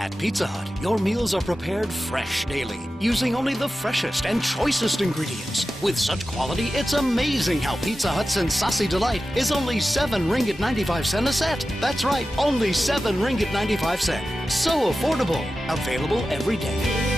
At Pizza Hut, your meals are prepared fresh daily, using only the freshest and choicest ingredients. With such quality, it's amazing how Pizza Hut's Sensasi Delight is only 7 ringgit 95 cent a set. That's right, only 7 ringgit 95 cent. So affordable. Available every day.